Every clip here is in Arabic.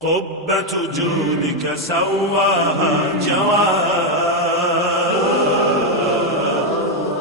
قبة جودك سواها جواد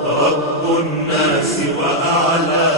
رب الناس وأعلاها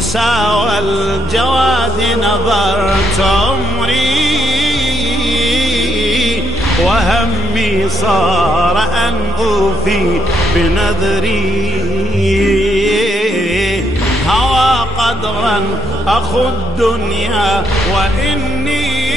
لموسى والجواد نظرت عمري وهمي صار أن أوفي بنذري. هوى قدرا أخو الدنيا وإني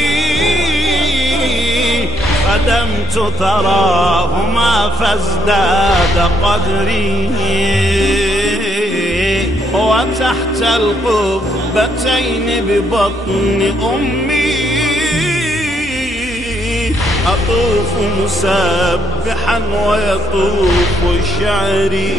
خدمت ثراهما فازداد قدري. وتحت القبتين ببطن أمي. أطوف مسبحا ويطوف شعري.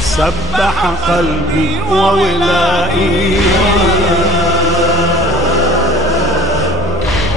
سبح قلبي وولائي.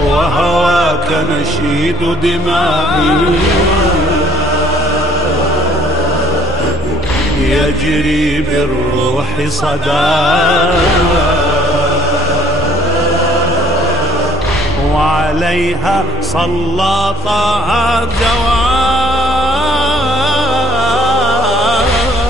وهواك نشيد دمائي. يجري بالروح صدى. وعليها سلطها قبة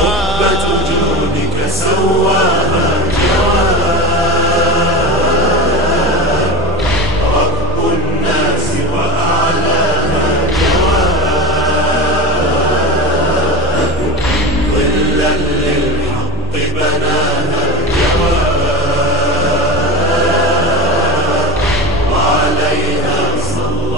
جواد جودك سواها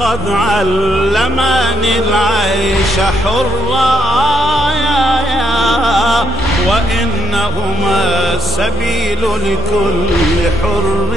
قد علماني العيش حرا يا يا وإنهما السبيل لكل حر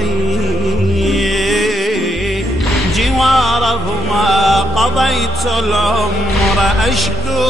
جوارهما قضيت العمر أشدو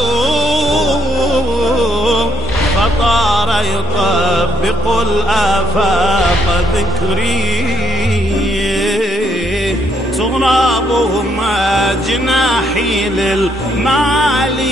فطار يطبق الآفاق ذكري. جناحي للمعالي.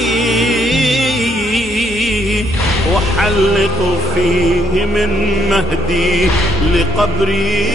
وحلق فيه من مهدي لقبري.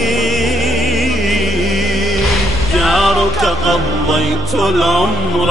جارك قضيت العمر.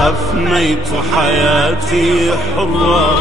أفنيت حياتي حرا.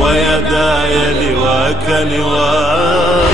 ويداي لواك لواء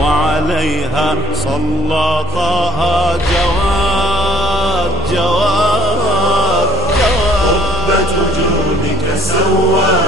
وعليها سلطها جواد جواد قبة جواد جودك سواها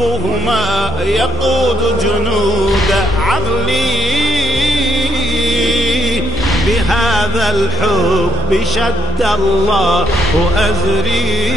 حبهما يقود جنود عقلي بهذا الحب شد الله أزري.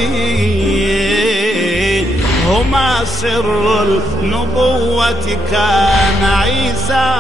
هما سر النبوة كان عيسى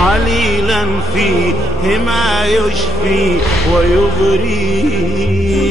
عليلا فيهما يشفي ويبري.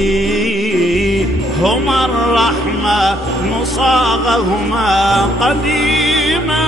هما الرحمة مصاغهما قديما.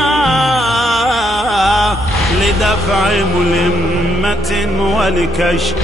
لدفع ملمة ولكشف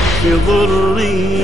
ضري.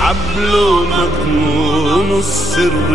حبل مكنون السر.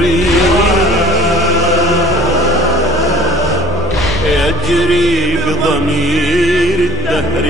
يجري بضمير الدهر.